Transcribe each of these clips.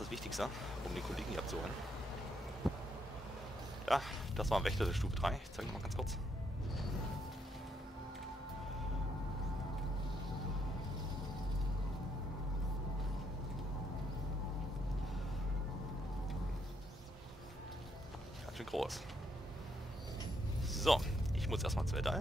das Wichtigste, um den Kollegen hier abzuholen. Ja, das war ein Wächter der Stufe 3. Ich zeige mal ganz kurz. Ganz schön groß. So, ich muss erstmal ins Weltall.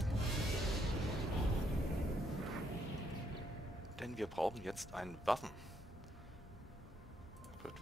Denn wir brauchen jetzt ein Waffen.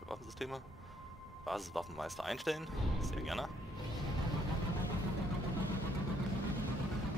Waffensysteme. Basiswaffenmeister einstellen. Sehr gerne.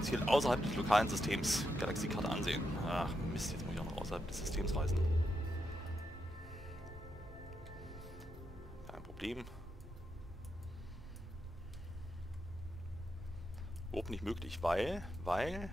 Ziel außerhalb des lokalen Systems. Galaxiekarte ansehen. Ach Mist, jetzt muss ich auch noch außerhalb des Systems reisen. Kein Problem. Überhaupt nicht möglich, weil, weil...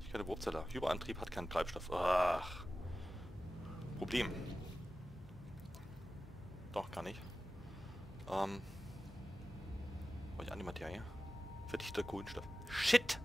Ich keine Wurzelder. Hyperantrieb hat keinen Treibstoff. Ach. Problem. Doch, kann ich. Ähm. Brauche ich Antimaterie? Verdichter Kohlenstoff. Shit!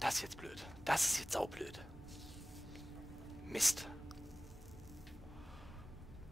Das ist jetzt blöd. Das ist jetzt saublöd. Mist.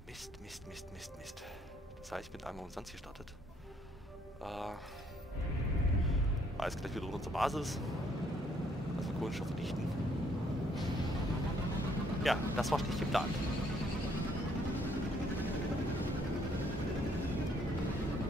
Mist, Mist, Mist, Mist, Mist. Das heißt, ich bin einmal umsonst gestartet. Äh, alles gleich wieder runter zur Basis. Also Kohlenstoff verdichten. Ja, das war schlicht geplant.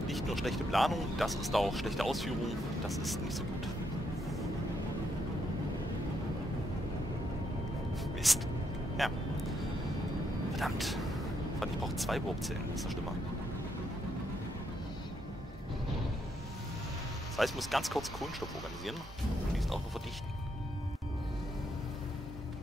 Nicht nur schlechte Planung, das ist auch schlechte Ausführung. Das ist nicht so gut. Mist. Ja. Verdammt. Fand ich brauche zwei Wurmzellen. Das ist noch schlimmer. Das heißt, ich muss ganz kurz Kohlenstoff organisieren. Schließlich auch noch verdichten.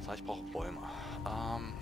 Heißt, ich brauche Bäume. Ähm,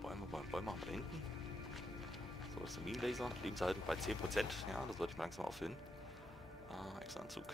Bäume, Bäume, Bäume haben wir hinten. So, das ist der Minenlaser. Lebenserhaltung bei 10%. Ja, das sollte ich mal langsam auffüllen. Äh, extra Anzug.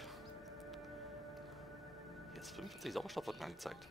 Ist 45 Sauerstoff wird mir angezeigt.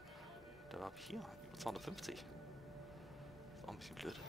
Da habe ich hier über 250. Ist auch ein bisschen blöd.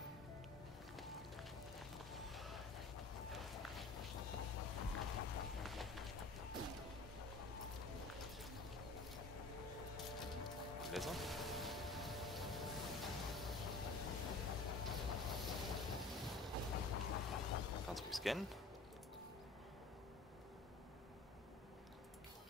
Scannen.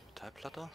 Metallplatte.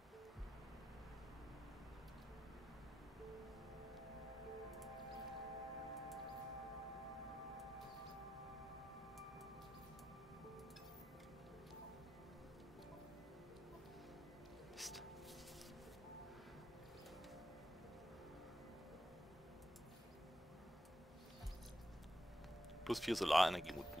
Plus 4 Solarenergiemodul.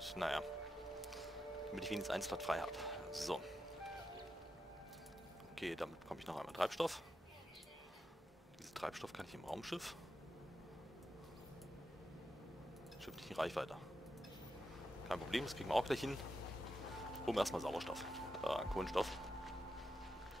Und, naja. Damit ich wenigstens ein Slot frei habe. So. Okay, damit bekomme ich noch einmal Treibstoff. Diesen Treibstoff kann ich im Raumschiff. Schiff nicht in Reichweite. Kein Problem, das kriegen wir auch gleich hin. Holen wir erstmal Sauerstoff. Äh, Kohlenstoff.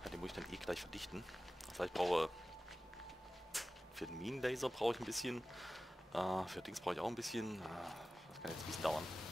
Ja, den muss ich dann eh gleich verdichten. Das heißt, ich brauche für den Minenlaser brauche ich ein bisschen. Äh, für Dings brauche ich auch ein bisschen. Äh, das kann jetzt ein bisschen dauern.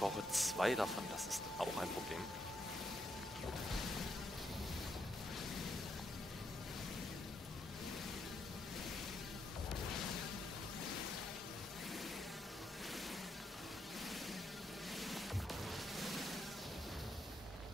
Brauche zwei davon, das ist auch ein Problem.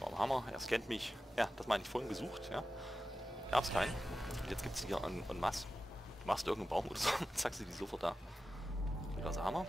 Warum Hammer? Er scannt mich. Ja, das meine ich vorhin gesucht, ja. Gab's keinen. Und jetzt gibt's hier en, en masse. Du machst irgendeinen Baum oder so, zack, sind die sofort da. Das Hammer.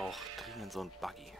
Brauche dringend so ein Buggy.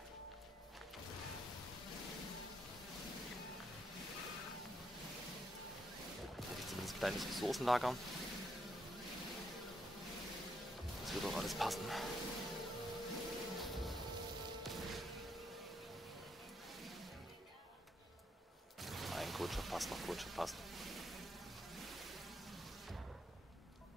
Hätte ich zumindest ein kleines Ressourcenlager. Das wird doch alles passen. Nein, Kohlenstoff passt noch, Kohlenstoff passt.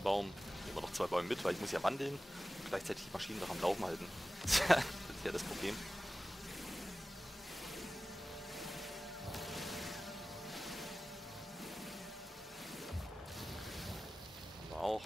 So, ein Baum. Wir noch zwei Bäume mit, weil ich muss ja wandeln und gleichzeitig die Maschinen noch am Laufen halten. das ist ja das Problem. Aber auch.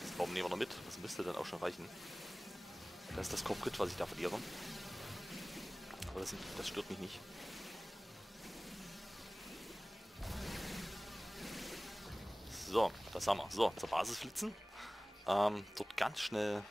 Das Baum nehmen wir noch mit. Das müsste dann auch schon reichen. Das ist das Kokrit, was ich da verliere. Aber das, das stört mich nicht. So, das haben wir. So, zur Basis flitzen. Ähm, dort ganz schnell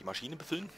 die Maschine befüllen,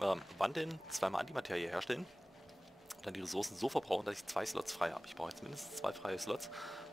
ähm, wandeln, zweimal Antimaterie herstellen, dann die Ressourcen so verbrauchen, dass ich zwei Slots frei habe. Ich brauche jetzt mindestens zwei freie Slots,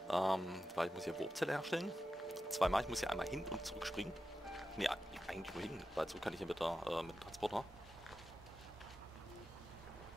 ähm, weil ich muss hier Wurmzelle herstellen. Zweimal, ich muss hier einmal hin und zurück springen. Ne, eigentlich nur hin, weil so kann ich ja mit, der, äh, mit dem Transporter.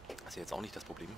Das ist jetzt auch nicht das Problem.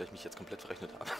Dass ich mich jetzt komplett verrechnet habe.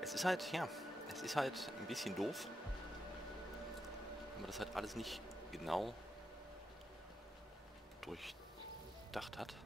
Es ist halt, ja, es ist halt ein bisschen doof, wenn man das halt alles nicht genau durchdacht hat.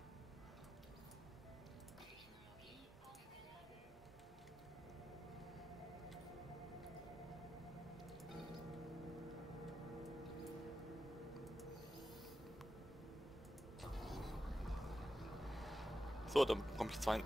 So, dann bekomme ich zwei,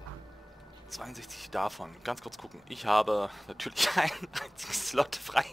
62 davon. Ganz kurz gucken. Ich habe natürlich einen einzigen Slot frei.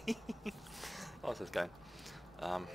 oh, ist das geil. Ähm.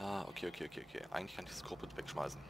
Ah, okay, okay, okay, okay. Eigentlich kann ich das Corporate wegschmeißen.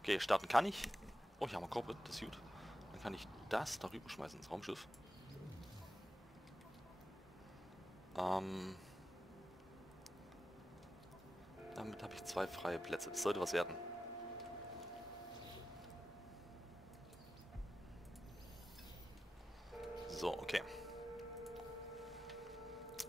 Okay, starten kann ich. Oh, ich habe ein Corporate, das ist gut. Dann kann ich das darüber schmeißen ins Raumschiff. Ähm, damit habe ich zwei freie Plätze. Das sollte was werden. So, okay.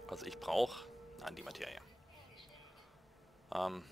Also ich brauche an die Materie. Ähm,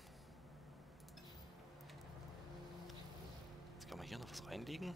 jetzt kann man hier noch was reinlegen.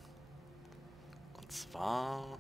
Und zwar...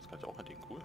Das kann ich auch reinlegen, cool.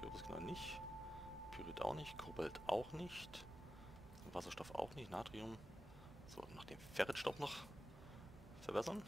Kürbisknall nicht. Pyrit auch nicht. Kobalt auch nicht. Wasserstoff auch nicht. Natrium. So, noch den Ferritstoff noch verbessern.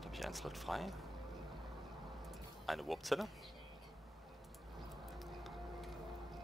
Da habe ich einen Slot frei. Eine Warpzelle.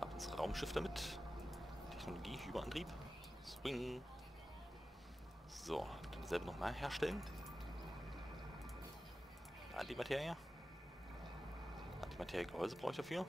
Ab ins Raumschiff damit. Technologie, Hyperantrieb. Swing. So, dann dasselbe nochmal herstellen. An die Materie. Materiegehäuse brauche ich dafür.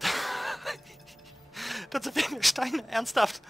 Dazu fehlen mir Steine, ernsthaft.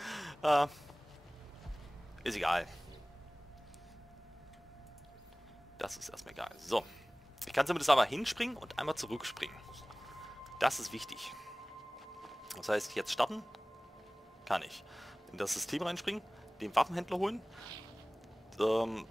Äh, ist egal. Das ist erstmal egal. So. Ich kann zumindest einmal hinspringen und einmal zurückspringen. Das ist wichtig. Das heißt, jetzt starten kann ich. In das System reinspringen, den Waffenhändler holen, ähm,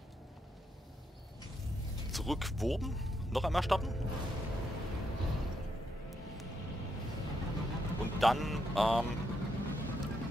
zurückwurben, noch einmal starten. Und dann ähm,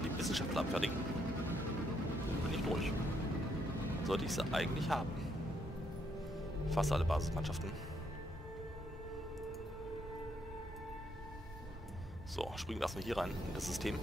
die Wissenschaftler abfertigen. Dann bin ich durch. Sollte ich sie eigentlich haben. Fast alle Basismannschaften. So, springen wir erstmal hier rein in das System.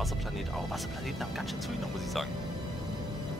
Wasserplanet auch. Wasserplaneten haben ganz schön zugenommen, muss ich sagen.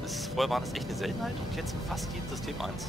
Das vorher war das echt eine Seltenheit und jetzt fast jedes System 1.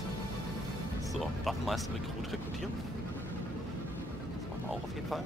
So, Waffenmeister Rekrut rekrutieren. Das machen wir auch auf jeden Fall.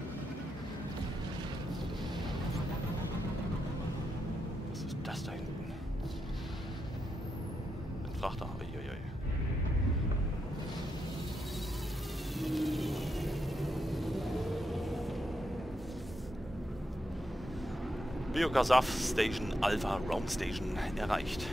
Biogasaf Station Alpha Round Station erreicht.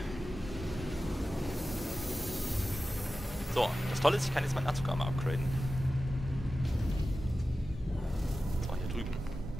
So, das Tolle ist, ich kann jetzt meinen Anzug einmal upgraden. So, hier drüben.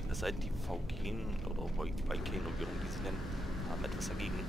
Es sei denn, die VG oder VK-Regierung, die sie nennen, haben etwas dagegen.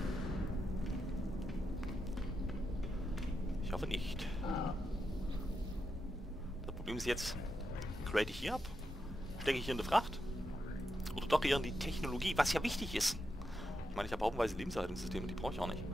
Ich hoffe nicht. Das Problem ist jetzt, grade ich hier ab? Stecke ich hier in der Fracht? Oder in die Technologie, was ja wichtig ist. Ich meine, ich habe haufenweise Lebenserhaltungssysteme, die brauche ich auch nicht.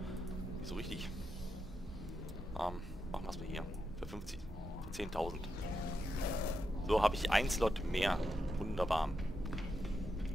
Nicht so richtig. Ähm, machen wir es mal hier. Für 50. Für 10.000. So, habe ich ein Slot mehr. Wunderbar.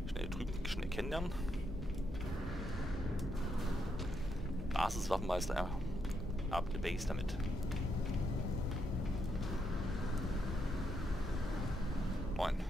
Schnell drüben, schnell kennenlernen. Basiswaffenmeister. Ab the Base damit. Moin.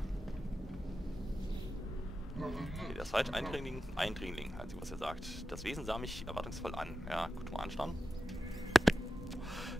Okay, das falsch. Eindringling, Eindringling, also was er sagt. Das Wesen sah mich erwartungsvoll an. Ja, gut mal anstarren.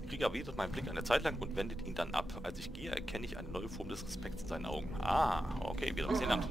Krieger erwidert meinen Blick eine Zeit lang und wendet ihn dann ab. Als ich gehe, erkenne ich eine neue Form des Respekts in seinen Augen. Ah, okay, wieder was gelernt.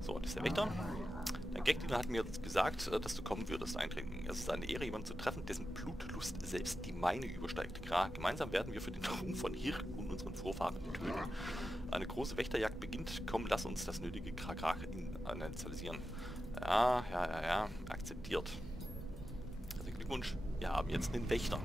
So, das ist der Wächter. Dein Gagdiener hat mir gesagt, äh, dass du kommen würdest, Eindringling. Es ist eine Ehre, jemanden zu treffen, dessen Blutlust selbst die meine übersteigt. Gra gemeinsam werden wir für den Ruhm von Hirk und unseren Vorfahren töten. Eine große Wächterjagd beginnt. Komm, lass uns das nötige Krakrak initialisieren. Ja, ja, ja, ja. Akzeptiert. Also Glückwunsch. Wir haben jetzt einen Wächter.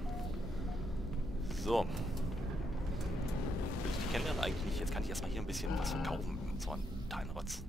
So. Will ich die kennenlernen? Eigentlich nicht. Jetzt kann ich erstmal hier ein bisschen was verkaufen. Und zwar einen Teilenrotz.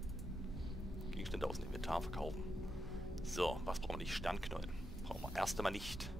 Gegenstände aus dem Inventar verkaufen. So, was brauchen wir nicht? Sternknollen. Brauchen wir erst einmal nicht.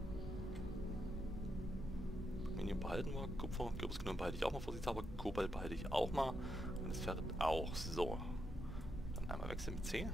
Aluminium behalten wir, Kupfer, Kürbisknochen behalte ich auch mal vorsichtshalber, Kobalt behalte ich auch mal und das Ferret auch. So, einmal wechseln mit C.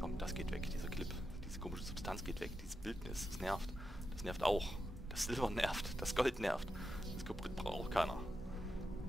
Komm, das geht weg, dieser Clip, diese komische Substanz geht weg, dieses Bildnis, das nervt. Das nervt auch. Das Silber nervt, das Gold nervt. Das Kuprit braucht keiner.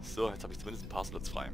So, jetzt habe ich zumindest ein paar Slots frei.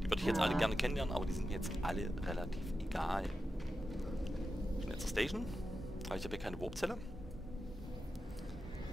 Die würde ich jetzt alle gerne kennenlernen, aber die sind mir jetzt alle relativ egal. Schnell zur Station. Aber ich habe hier keine Warpzelle.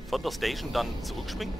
Von der Station dann zurückspringen.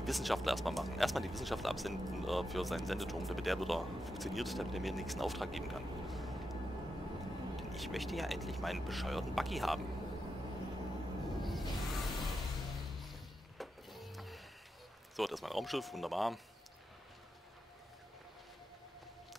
Die Wissenschaftler erstmal machen. Erstmal die Wissenschaftler absenden äh, für seinen Sendeturm, damit der wieder funktioniert, damit er mir den nächsten Auftrag geben kann. Denn ich möchte ja endlich meinen bescheuerten Buggy haben. So, das ist mein Raumschiff, wunderbar.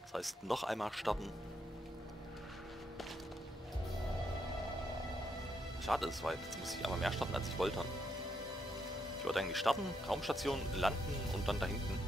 Das heißt, noch einmal starten. Schade ist, weil jetzt muss ich aber mehr starten, als ich wollte. Ich wollte eigentlich starten, Raumstation, landen und dann da hinten.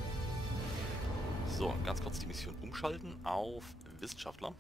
So, ganz kurz die Mission umschalten auf Wissenschaftler.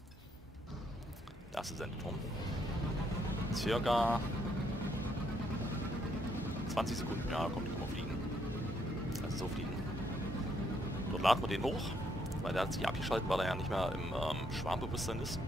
Erste Sendeturm. Circa 20 Sekunden, ja, kommt, können wir fliegen. Also so fliegen. Dort laden wir den hoch, weil der hat sich abgeschaltet, weil er ja nicht mehr im ähm, Schwarmbewusstsein ist.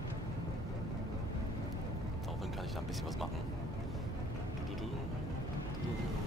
Daraufhin kann ich da ein bisschen was machen.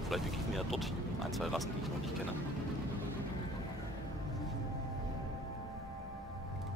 Vielleicht begegnen ja dort ein, zwei Rassen, die ich noch nicht kenne.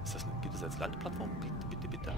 Ist das, geht das als Landeplattform? Bitte, bitte, bitte.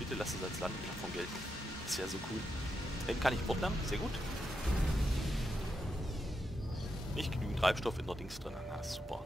Bitte lass es als Landeplattform gelten. Das ja so cool. Dann kann ich lernen, sehr gut. Nicht genügend Treibstoff in der Dings drin. Na, super.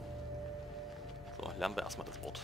So, lernen wir erstmal das Wort.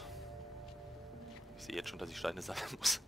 Ich sehe jetzt schon, dass ich Steine sammeln muss.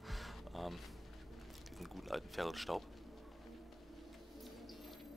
Ähm, diesen guten alten Pferdestaub.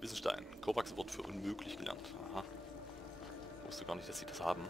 Wissenstein. Kovacs wird für unmöglich gelernt. Aha. Wusste gar nicht, dass sie das haben.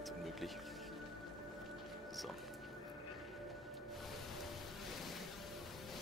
Das ist unmöglich. So.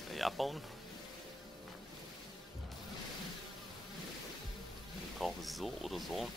Schnell abbauen. Ich brauche so oder so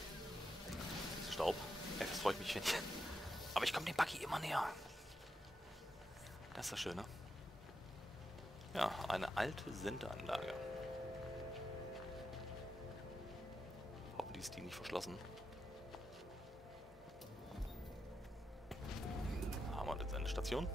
Staub. Ey, das freut mich, wenn ich... Aber ich komme dem Buggy immer näher. Das ist das Schöne. Ja, eine alte Sendeanlage. Ist die nicht verschlossen. Haben wir jetzt eine Station.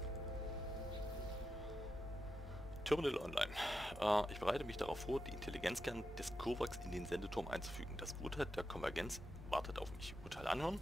Terminal Online. Äh, ich bereite mich darauf vor, die Intelligenzkern des Kovacs in den Sendeturm einzufügen. Das Urteil der Konvergenz wartet auf mich. Urteil anhören.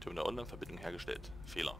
Terminal Online Verbindung hergestellt. Fehler.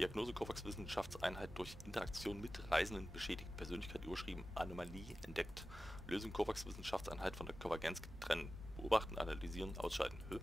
Diagnose Kovacs Wissenschaftseinheit durch Interaktion mit Reisenden beschädigt. Persönlichkeit überschrieben. Anomalie entdeckt. Lösung Kovacs Wissenschaftseinheit von der Konvergenz trennen. Beobachten, analysieren, ausschalten. Hö?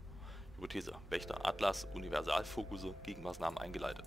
Hypothese. Wächter Atlas Universalfokusse Gegenmaßnahmen eingeleitet.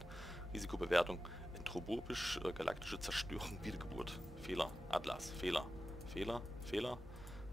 Risikobewertung. Entropopisch äh, galaktische Zerstörung Wiedergeburt. Fehler. Atlas. Fehler. Fehler. Fehler.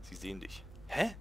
Sie sehen dich. Hä?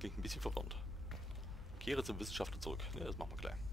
Klingt ein bisschen verwirrend. Kehre zum Wissenschaftler zurück. Ja, das machen wir gleich.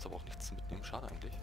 Gibt's aber auch nichts zu mitnehmen. Schade eigentlich.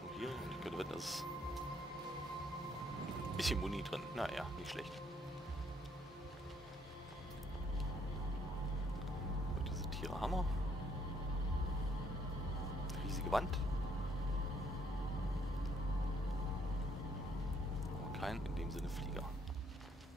Nur hier. Ich könnte wetten, es ein bisschen Muni drin. Naja, nicht schlecht. Und diese Tiere wir. Riesige Wand. Aber kein in dem Sinne Flieger.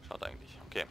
Schade eigentlich. Okay.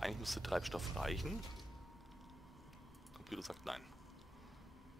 Eigentlich müsste Treibstoff reichen. Computer sagt nein.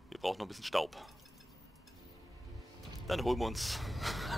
Wir brauchen noch ein bisschen Staub. Dann holen wir uns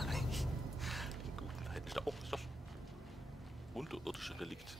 den guten alten Staub. Oh, unterirdische Relikt.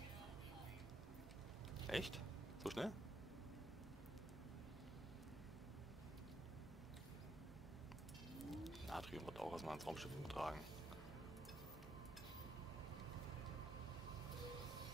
Echt? So schnell? Natrium wird auch erstmal ins Raumschiff übertragen.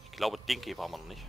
Ich glaube, den Geber haben noch nicht.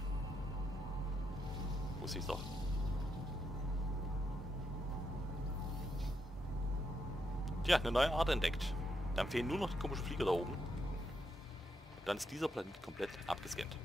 Wusste ich doch. Tja, eine neue Art entdeckt. Dann fehlen nur noch die komischen Flieger da oben. Dann ist dieser Planet komplett abgescannt.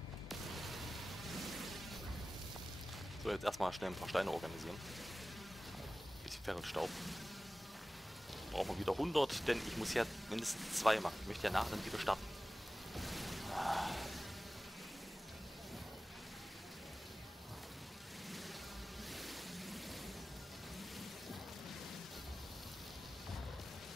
So, jetzt erstmal schnell ein paar Steine organisieren. Bisschen Ferrelstaub. Brauchen wir wieder 100, denn ich muss ja mindestens zwei machen. Ich möchte ja nachher dann wieder starten.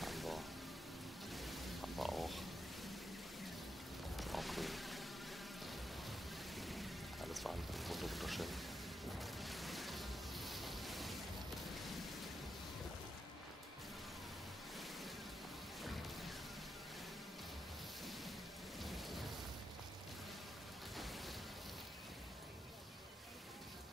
Haben wir. Haben wir auch. Ist auch cool. Alles vorhanden. Wunder, wunderschön.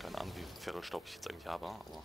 Keine Ahnung, wie viel Ferrostaub ich jetzt eigentlich habe, aber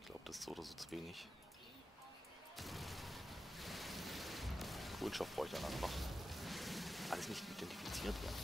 ich glaube, das ist so oder so zu wenig. Kohlenstoff brauche ich dann einfach. Alles nicht identifiziert werden.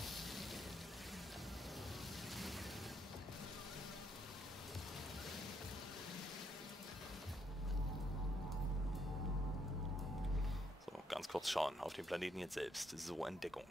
So, ganz kurz schauen auf den Planeten jetzt selbst. So, Entdeckung.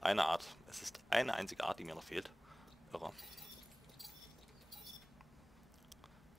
Eine Art. Es ist eine einzige Art, die mir noch fehlt. Irre.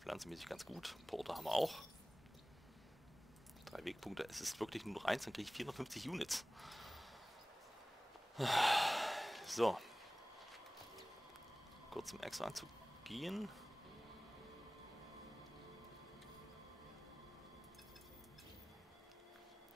Pflanzenmäßig ganz gut. Porter haben wir auch. Drei Wegpunkte. Es ist wirklich nur noch eins, dann kriege ich 450 Units. So. Kurz zum Exo anzugehen.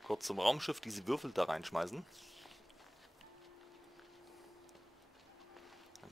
Kurz zum Raumschiff diese Würfel da reinschmeißen.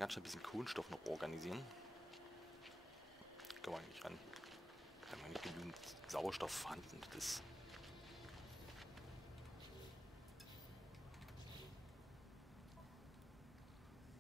Ganz schnell ein bisschen Kohlenstoff noch organisieren. Kann man nicht ran. Kann man nicht genügend Sauerstoff vorhanden. Das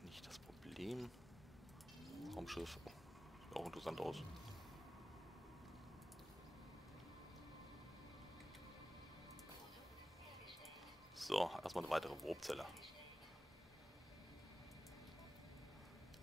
nicht das Problem. Raumschiff. Oh, sieht auch interessant aus. So, erstmal eine weitere Wurmzelle.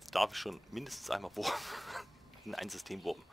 Jetzt darf ich schon mindestens einmal wurm in ein System wurmen.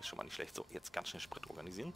Ist schon mal nicht schlecht. So, jetzt ganz schnell Sprit organisieren.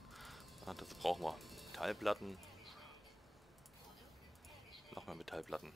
Äh, Dazu brauchen wir Metallplatten. Noch mehr Metallplatten.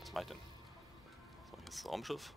Was mache ich denn? So, hier ist das Raumschiff.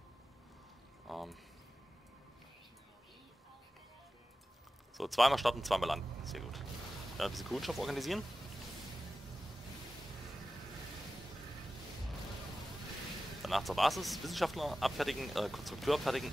Zweimal starten, zweimal landen. Sehr gut. Dann ein bisschen Kohlenstoff organisieren. Danach zur Basis, Wissenschaftler abfertigen, äh, Konstrukteur abfertigen.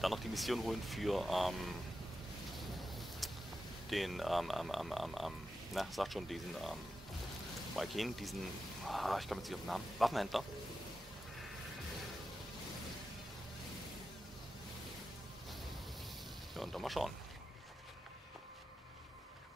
Dann noch die Mission holen für ähm, den, ähm, ähm, ähm, ähm, ähm, na, sagt schon, diesen, ähm, Malkin, diesen, ah, ich komme jetzt nicht auf den Namen, Waffenhändler. Ja, und dann mal schauen.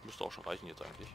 Müsste auch schon reichen jetzt eigentlich.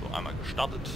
So, einmal gestartet.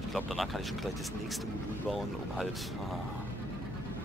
Ich glaube, danach kann ich schon gleich das nächste Modul bauen, um halt ah,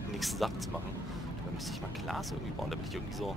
die nächsten Sachen zu machen. Da müsste ich mal Glas irgendwie bauen, damit ich irgendwie so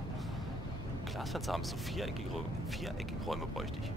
Glasfenster haben. So viereckige, viereckige Räume bräuchte ich.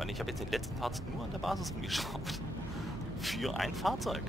Ich meine, ich habe jetzt den letzten Parts nur an der Basis rumgeschraubt. Für ein Fahrzeug.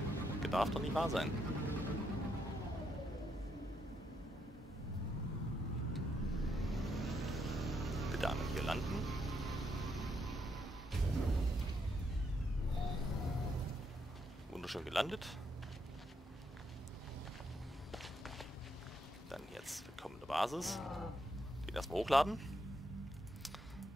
Darf doch nicht wahr sein. Bitte einmal hier landen. Wunderschön gelandet. Dann jetzt willkommene Basis. Den erstmal hochladen.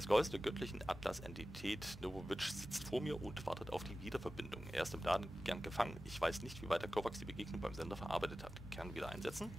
Das Gehäuse der göttlichen Atlas-Entität Novovich sitzt vor mir und wartet auf die Wiederverbindung. Er ist im Laden gern gefangen. Ich weiß nicht, wie weit der Kovacs die Begegnung beim Sender verarbeitet hat. Kern wieder einsetzen.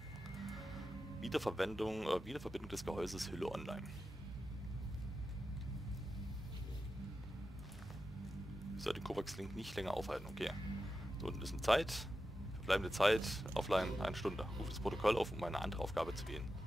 Wiederverwendung, äh, Wiederverbindung des Gehäuses Hülle online. Ich soll den Kovacs-Link nicht länger aufhalten, okay. So, unten ist eine Zeit. Verbleibende Zeit, offline, eine Stunde. Ruf das Protokoll auf, um eine andere Aufgabe zu wählen.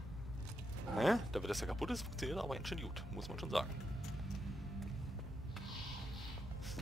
Hä? Da wird das ja kaputt ist, funktioniert aber schon gut, muss man schon sagen.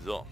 So.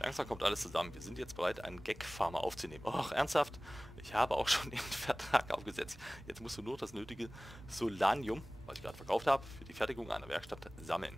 Langsam kommt alles zusammen. Wir sind jetzt bereit, einen Gag-Farmer aufzunehmen. Och, ernsthaft? Ich habe auch schon den Vertrag aufgesetzt. Jetzt musst du nur das nötige Solanium, was ich gerade verkauft habe, für die Fertigung einer Werkstatt sammeln.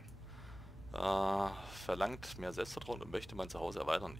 Äh, verlangt mehr Selbstvertrauen und möchte mein Zuhause erweitern.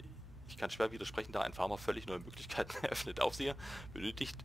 Ich kann schwer widersprechen, da ein Farmer völlig neue Möglichkeiten eröffnet. Aufseher benötigt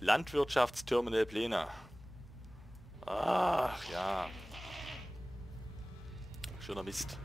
Landwirtschaftsterminalpläne. Ach ja. Schöner Mist.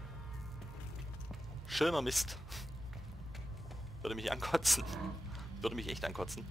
Schöner Mist. Würde mich ankotzen. Würde mich echt ankotzen.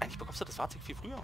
Eigentlich bekommst du das Fahrzeug viel früher.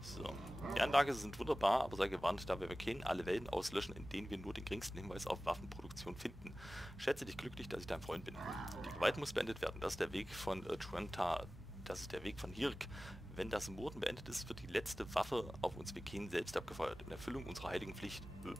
So. Die Anlage sind wunderbar, aber sei gewarnt, da wir kennen alle Wellen auslöschen, in denen wir nur den geringsten Hinweis auf Waffenproduktion finden. Schätze dich glücklich, dass ich dein Freund bin. Die Gewalt muss beendet werden. Das ist der Weg von äh, Trenta. Das ist der Weg von Hirk. Wenn das Morden beendet ist, wird die letzte Waffe auf uns Veken selbst abgefeuert. In Erfüllung unserer heiligen Pflicht. Äh.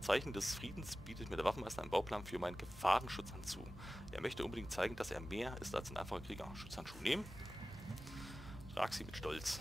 Zeichen des Friedens bietet mir der Waffenmeister einen Bauplan für meinen Gefahrenschutzhandschuh. Er möchte unbedingt zeigen, dass er mehr ist als ein einfacher Krieger. Schutzhandschuh nehmen. Trag sie mit Stolz.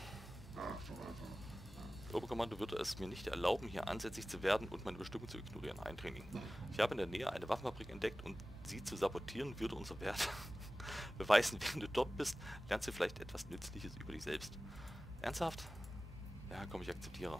Oberkommando würde es mir nicht erlauben, hier ansässig zu werden und meine Bestimmung zu ignorieren. Ein Training. Ich habe in der Nähe eine Waffenfabrik entdeckt und sie zu sabotieren würde unser Wert beweisen. Wenn du dort bist, lernst du vielleicht etwas Nützliches über dich selbst. Ernsthaft? Ja, komm, ich akzeptiere.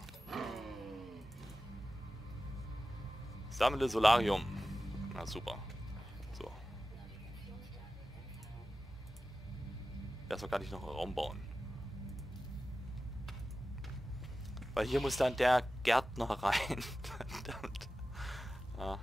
Sammle Solarium. Na super. So. Erstmal kann ich noch einen Raum bauen. Weil hier muss dann der Gärtner rein. Ja.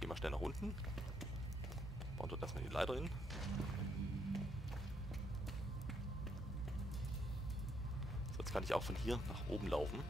Gehen wir schnell nach unten. Bauen dort erstmal die Leiter hin. So, jetzt kann ich auch von hier nach oben laufen.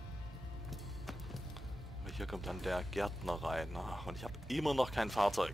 Aber hier kommt dann der Gärtner rein. Ach, und ich habe immer noch kein Fahrzeug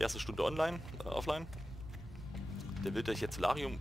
erste Stunde online, äh, offline. Der will, dass ich jetzt Solarium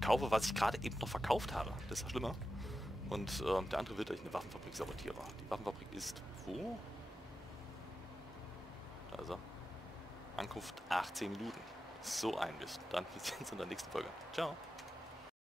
kaufe, was ich gerade eben noch verkauft habe. Das ist ja schlimmer. Und äh, der andere will, dass ich eine Waffenfabrik sabotiere. Die Waffenfabrik ist wo? Also, Ankunft 18 Minuten. So ein Mist. Dann sehen uns in der nächsten Folge. Ciao.